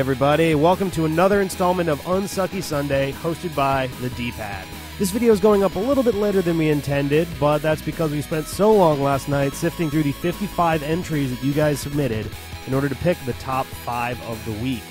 everybody. Welcome to another installment of Unsucky Sunday, hosted by the D-Pad. This video is going up a little bit later than we intended, but that's because we spent so long last night sifting through the 55 entries that you guys submitted in order to pick the top five of the week.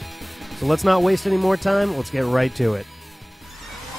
So let's not waste any more time. Let's get right to it.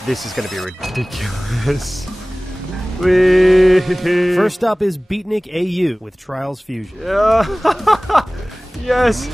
This is going to be ridiculous. First up is Beatnik AU with Trials Fusion. yes.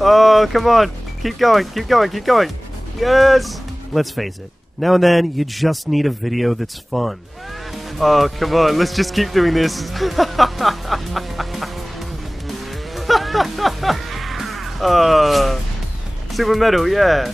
Oh, come on. Keep going. Keep going. Keep going. Yes. Let's face it, now and then you just need a video that's fun. Oh, come on. Let's just keep doing this. uh, super metal, yeah.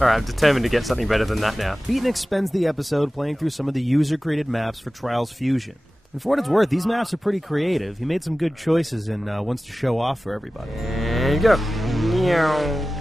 Alright, I'm determined to get something better than that now. Beatnik spends the episode playing through some of the user created maps for Trials Fusion. And for what it's worth, these maps are pretty creative. He made some good choices and uh, wants to show off for everybody. There you go. Meow.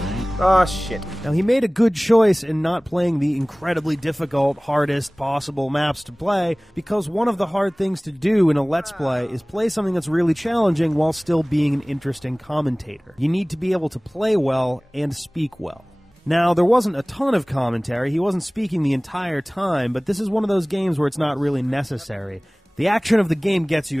Oh, shit. Now, he made a good choice in not playing the incredibly difficult, hardest possible maps to play because one of the hard things to do in a Let's Play is play something that's really challenging while still being an interesting commentator. You need to be able to play well and speak well. Now, there wasn't a ton of commentary. He wasn't speaking the entire time, but this is one of those games where it's not really necessary. The action of the game gets you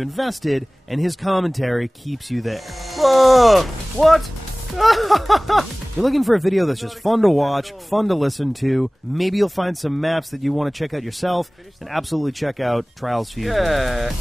invested, and his commentary keeps you there. Whoa! What? You're looking for a video that's just fun to watch, fun to listen to. Maybe you'll find some maps that you want to check out yourself, and absolutely check out Trials Fusion. Yeah.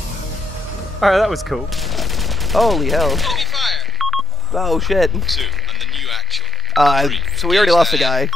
Alright, that was cool. Holy hell. Enemy fire! Oh shit. Two, Uh, so we already lost a guy.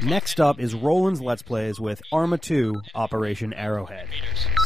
Next up is Roland's Let's Plays with Arma 2 Operation Arrowhead.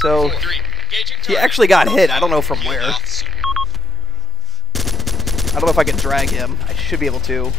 So Three, he actually got hit. I don't know from where. I don't know if I can drag him. I should be able to. I'm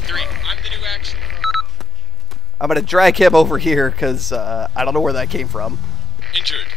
the new action. I'm gonna drag him over here because uh, I don't know where that came from, Injured.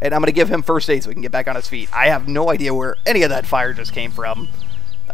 and I'm gonna give him first aid so we can get back on his feet. I have no idea where any of that fire just came from.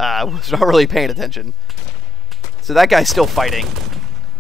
Uh, I was not really paying attention. So that guy's still fighting.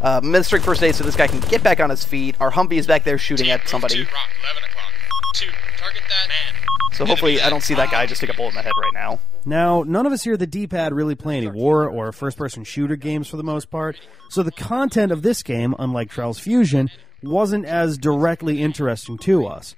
Uh, administering first aid so this guy can get back on his feet. Our Humvee is back there shooting at somebody. to rock, 11 o'clock. Two, target that man. So hopefully I don't see that guy just take a bullet in the head right now. Now, none of us here at the D-Pad really play any war or first-person shooter games for the most part, so the content of this game, unlike Trials Fusion, wasn't as directly interesting to us.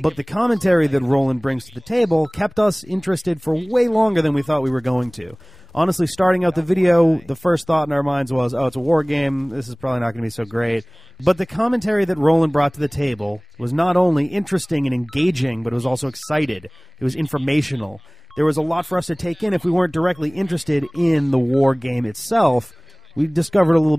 But the commentary that Roland brings to the table kept us interested for way longer than we thought we were going to. Honestly, starting out the video, the first thought in our minds was, oh, it's a war game, this is probably not going to be so great. But the commentary that Roland brought to the table was not only interesting and engaging, but it was also excited. It was informational. There was a lot for us to take in if we weren't directly interested in the war game itself. We discovered a little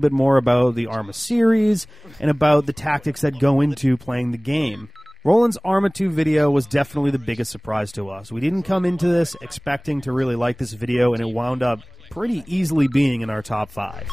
bit more about the Arma series and about the tactics that go into playing the game. Roland's Arma 2 video was definitely the biggest surprise to us. We didn't come into this expecting to really like this video, and it wound up pretty easily being in our top five.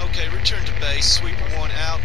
Okay, return to base. Sweeper one out.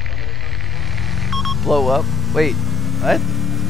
Blow up. Wait, what?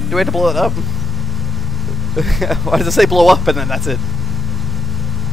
Do we have to blow it up? Why does it say blow up and then that's it?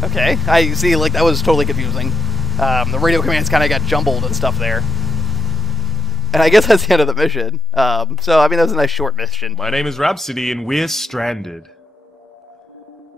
Okay, I see. Like that was totally confusing. Um, the radio commands kind of got jumbled and stuff there. And I guess that's the end of the mission. Um, so I mean, that was a nice short mission. My name is Rhapsody, and we're stranded.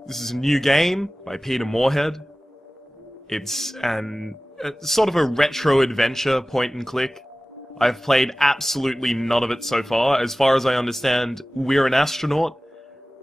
This is a new game by Peter Moorhead. It's an sort of a retro adventure point and click. I've played absolutely none of it so far. As far as I understand, we're an astronaut,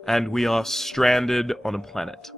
and we are stranded on a planet.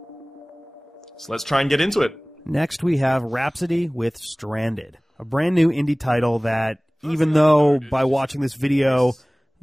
So let's try and get into it. Next, we have Rhapsody with Stranded, a brand new indie title that, even though by watching this video,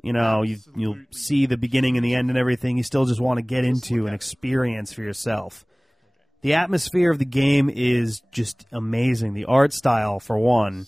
you know, you, you'll see the beginning and the end and everything, you still just want to get into and experience for yourself. The atmosphere of the game is just amazing. The art style, for one,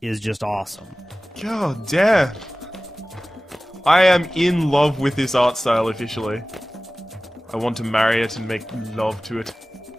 is just awesome. God damn. I am in love with this art style officially. I want to marry it and make love to it.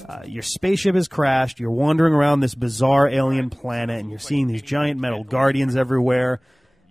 Uh, your spaceship has crashed. You're wandering around this bizarre alien planet, and you're seeing these giant metal guardians everywhere.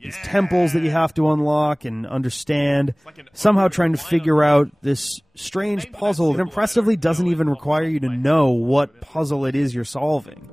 These temples that you have to unlock and understand. Somehow trying to figure out this strange puzzle that impressively doesn't even require you to know what puzzle it is you're solving.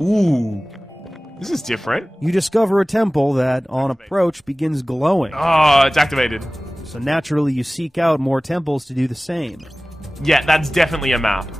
Ooh. This is different. You discover a temple that, on approach, begins glowing. Ah, it's activated. So naturally, you seek out more temples to do the same. Yeah, that's definitely a map.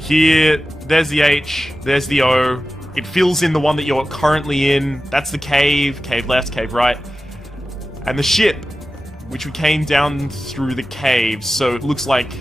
Here, there's the H, there's the O. It fills in the one that you're currently in. That's the cave, cave left, cave right. And the ship, which we came down through the cave, so it looks like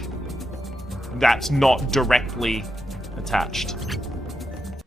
that's not directly attached.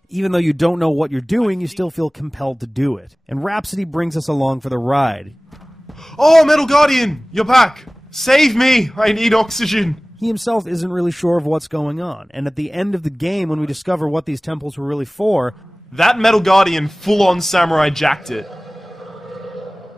Even though you don't know what you're doing, you still feel compelled to do it. And Rhapsody brings us along for the ride. Oh, Metal Guardian, you're back! Save me! I need oxygen! He himself isn't really sure of what's going on, and at the end of the game, when we discover what these temples were really for, That Metal Guardian full on samurai jacked it.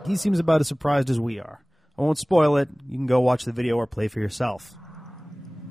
he seems about as surprised as we are. I won't spoil it. You can go watch the video or play for yourself.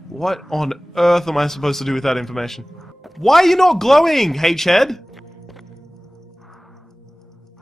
What on earth am I supposed to do with that information? Why are you not glowing, H-Head?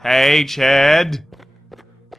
H-Head.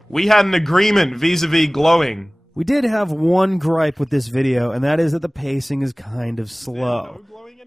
We had an agreement vis-a-vis glowing. We did have one gripe with this video, and that is that the pacing is kind of slow.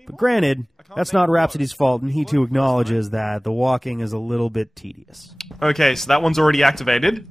But granted, that's not Rhapsody's fault, and he too acknowledges that the walking is a little bit tedious. Okay, so that one's already activated.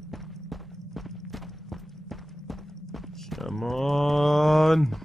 Come on.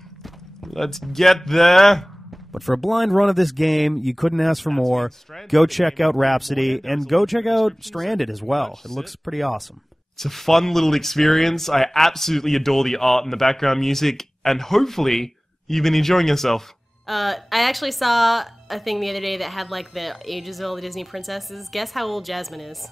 Let's get there. But for a blind run of this game, you couldn't ask for more. Go check out Rhapsody, and go check out Stranded as well. It looks pretty awesome. It's a fun little experience. I absolutely adore the art and the background music, and hopefully you've been enjoying yourself. Uh, I actually saw a thing the other day that had like the ages of all the Disney princesses. Guess how old Jasmine is?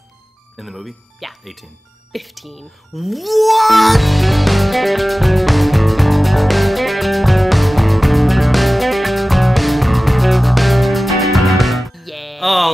In the movie? Yeah. 18. 15. Yeah.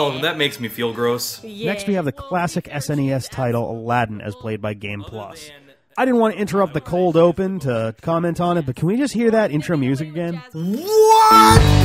Oh, that makes me feel gross. yeah. Next, we have the classic SNES title Aladdin, as played by Game Plus. I didn't want to interrupt the cold open to comment on it, but can we just hear that intro music again? What?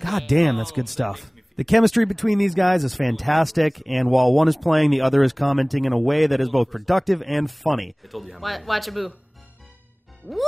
God damn, that's good stuff. The chemistry between these guys is fantastic, and while one is playing, the other is commenting in a way that is both productive and funny. I told you how watch Abu. Wow!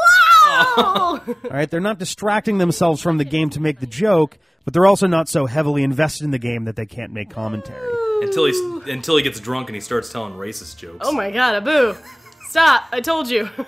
All right, they're not distracting themselves from the game to make the joke, but they're also not so heavily invested in the game that they can't make commentary. Until he until he gets drunk and he starts telling racist jokes. oh my god, Abu! Stop. I told you.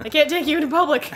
I can't take you into public.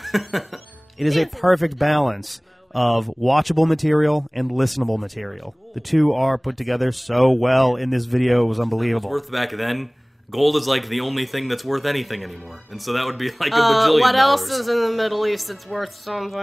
It is a perfect balance of watchable material and listenable material. The two are put together so well in this video, it was unbelievable. Worth back then. Gold is like the only thing that's worth anything anymore, and so that would be like a Uh, bajillion what else dollars. is in the Middle East that's worth something?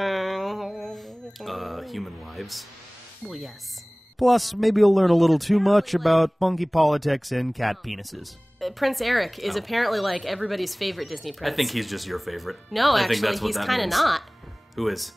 uh, human lives. Well, yes. Plus, maybe you'll learn a little too much about monkey politics and cat penises. Uh, Prince Eric is apparently like everybody's favorite Disney prince. I think he's just your favorite. No, I actually, think that's what he's that kind of not. Who is?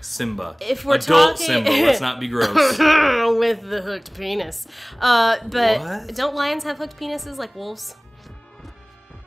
Simba. If we're Adult talking- Simba. Let's not be gross. with the hooked penis. Uh, but What? don't lions have hooked penises like wolves?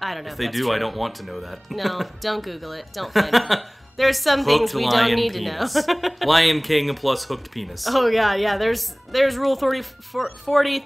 I don't know. if they that's do, true. I don't want to know that. No, don't Google it. Don't find it. There's some things we don't need penis. to know. lion King plus hooked penis. oh god, yeah. There's there's rule 30, 40,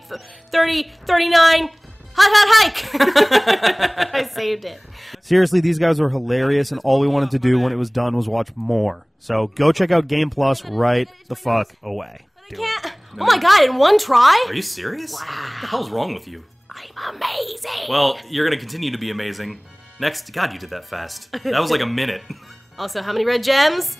30, 39. Hot hot hike. I saved it. Seriously, these guys were hilarious, and all we wanted to do when it was done was watch more. So go check out Game Plus right the fuck away. I can't. Oh my god! In one try, Are you serious? Wow. What the hell's wrong with you? I'm amazing. Well, you're gonna continue to be amazing. Next, God, you did that fast. That was like a minute. Also, how many red gems?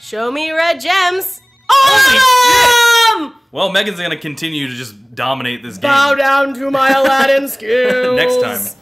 Show me red gems. Holy Awesome! Well, Megan's gonna continue to just dominate this game. Bow down to my Aladdin skills. Next time.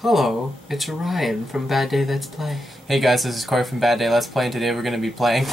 Hello, it's Ryan from Bad Day Let's Play. Hey guys, this is Corey from Bad Day Let's Play, and today we're going to be playing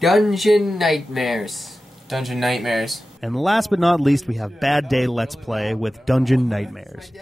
Dungeon Nightmares. Dungeon Nightmares. And last but not least, we have Bad Day Let's Play with Dungeon Nightmares.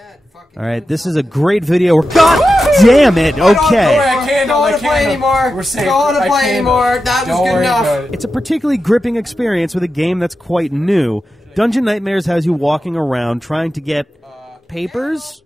All right, this is a great video. Where, God damn it! Okay, I don't want to play anymore. We're safe. Don't want to play anymore. That was good enough. it's a particularly gripping experience with a game that's quite new. Dungeon Nightmares has you walking around trying to get papers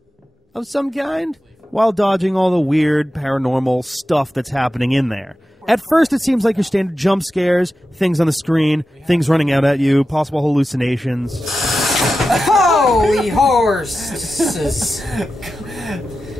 of some kind while dodging all the weird paranormal stuff that's happening in there. At first, it seems like your standard jump scares, things on the screen, things running out at you, possible hallucinations. Holy horses!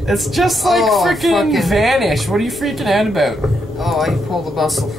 It's just like Oh, freaking fucking- vanish. What are you freaking out about? Oh, I pulled the muscle.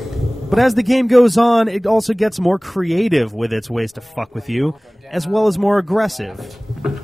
But as the game goes on, it also gets more creative with its ways to fuck with you, as well as more aggressive. Oh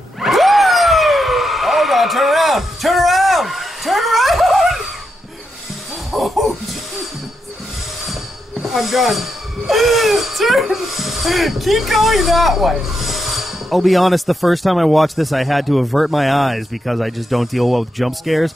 god, turn around! Turn around! Turn around! Oh, Jesus. I'm done. Turn! Keep going that way! I'll be honest, the first time I watched this, I had to avert my eyes because I just don't deal well with jump scares.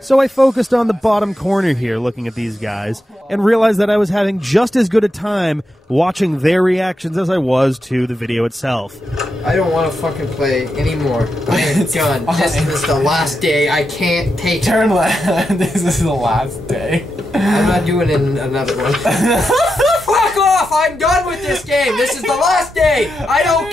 So I focused on the bottom corner here, looking at these guys, and realized that I was having just as good a time watching their reactions as I was to the video itself. I don't want to fucking play anymore. I am done. This is the last day. I can't take it. Turn left. this is the last day. I'm not doing another one. Fuck off! I'm done with this game. This is the last day. I don't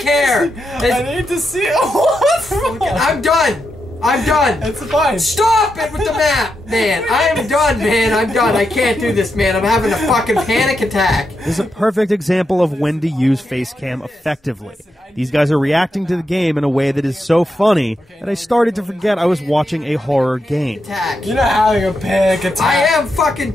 care. I need to see. I'm done. I'm done. It's fine. Stop it with the map, man. I'm done, man. I'm done. I can't do this, man. I'm having a fucking panic attack. This is a perfect example of when to use Facecam effectively. These guys are reacting to the game in a way that is so funny that I started to forget I was watching a horror game. Attack. You're not having a panic attack. I am fucking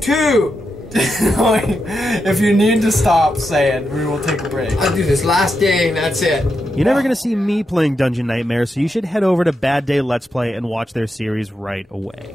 too. if you need to stop, say it. We will take a break. I'll do this last day and that's it. You're never going to see me playing Dungeon Nightmare, so you should head over to Bad Day Let's Play and watch their series right away.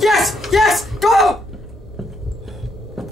Yes, yes, go,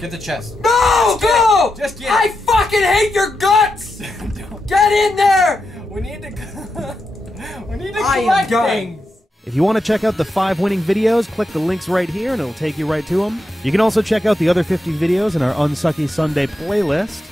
Get the chest. no, go. Just get. I fucking hate your guts. Get in there. We need to. we need to I am collect things. If you want to check out the five winning videos, click the links right here and it'll take you right to them. You can also check out the other 50 videos in our Unsucky Sunday playlist.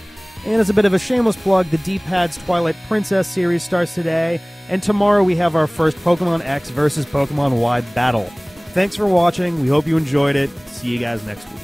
And as a bit of a shameless plug, the D-Pad's Twilight Princess series starts today, and tomorrow we have our first Pokemon X versus Pokemon Y battle. Thanks for watching. We hope you enjoyed it. See you guys next week.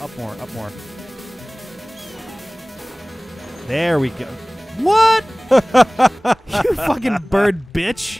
Up more, up more. There we go. What? you fucking bird bitch.